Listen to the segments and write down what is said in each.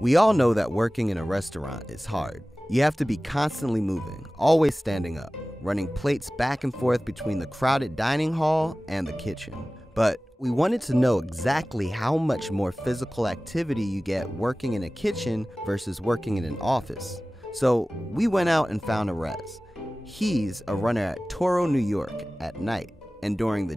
We all know that working in a restaurant is hard. You have to be constantly moving, always standing up, running plates back and forth between the crowded dining hall and the kitchen. But we wanted to know exactly how much more physical activity you get working in a kitchen versus working in an office. So we went out and found Arez. He's a runner at Toro, New York at night, and during the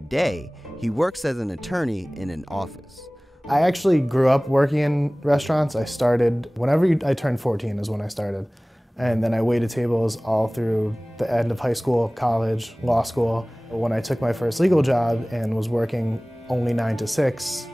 day, he works as an attorney in an office. I actually grew up working in restaurants. I started, whenever you, I turned 14 is when I started. And then I waited tables all through the end of high school, college, law school. When I took my first legal job and was working only nine to six,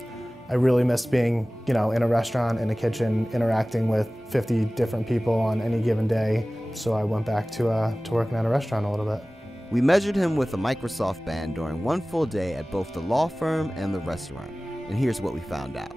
I really missed being, you know, in a restaurant, in a kitchen, interacting with 50 different people on any given day. So I went back to, uh, to working at a restaurant a little bit. We measured him with a Microsoft band during one full day at both the law firm and the restaurant, and here's what we found out.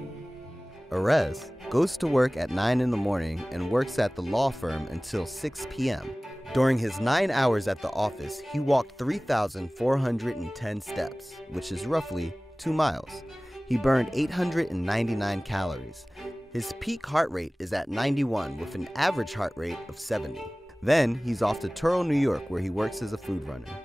Arez goes to work at 9 in the morning and works at the law firm until 6 p.m. During his nine hours at the office, he walked 3,410 steps, which is roughly 2 miles. He burned 899 calories. His peak heart rate is at 91 with an average heart rate of 70. Then he's off to Toro, New York, where he works as a food runner.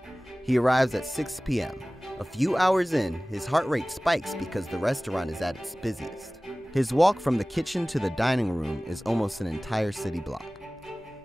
He arrives at 6 p.m. A few hours in, his heart rate spikes because the restaurant is at its busiest. His walk from the kitchen to the dining room is almost an entire city block.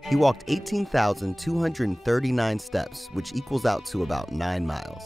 He walked 18,239 steps, which equals out to about 9 miles.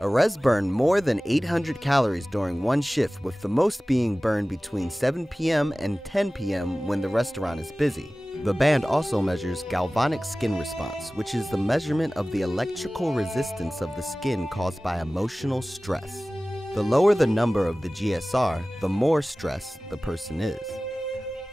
Arez burned more than 800 calories during one shift, with the most being burned between 7 p.m. and 10 p.m. when the restaurant is busy. The band also measures galvanic skin response, which is the measurement of the electrical resistance of the skin caused by emotional stress. The lower the number of the GSR, the more stressed the person is.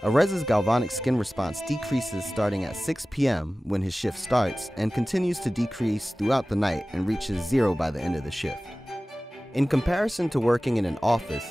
Arez's galvanic skin response decreases starting at 6 p.m. when his shift starts and continues to decrease throughout the night and reaches zero by the end of the shift. In comparison to working in an office,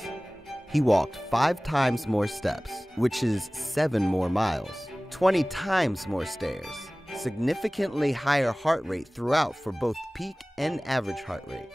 he walked five times more steps, which is seven more miles, 20 times more stairs, significantly higher heart rate throughout for both peak and average heart rate.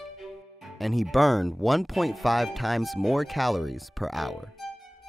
And he burned 1.5 times more calories per hour.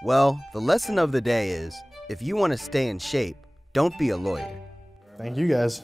Well, the lesson of the day is if you want to stay in shape, don't be a lawyer. Thank you guys.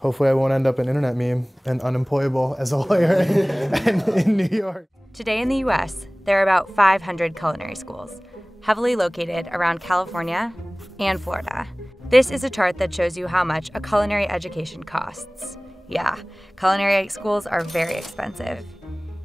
Hopefully, I won't end up an internet meme and unemployable as a lawyer in, in New York. Today in the US, there are about 500 culinary schools, heavily located around California and Florida. This is a chart that shows you how much a culinary education costs. Yeah, culinary schools are very expensive.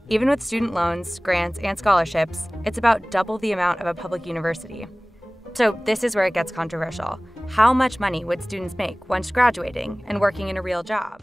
Even with student loans, grants, and scholarships, it's about double the amount of a public university. So, this is where it gets controversial. How much money would students make once graduating and working in a real job?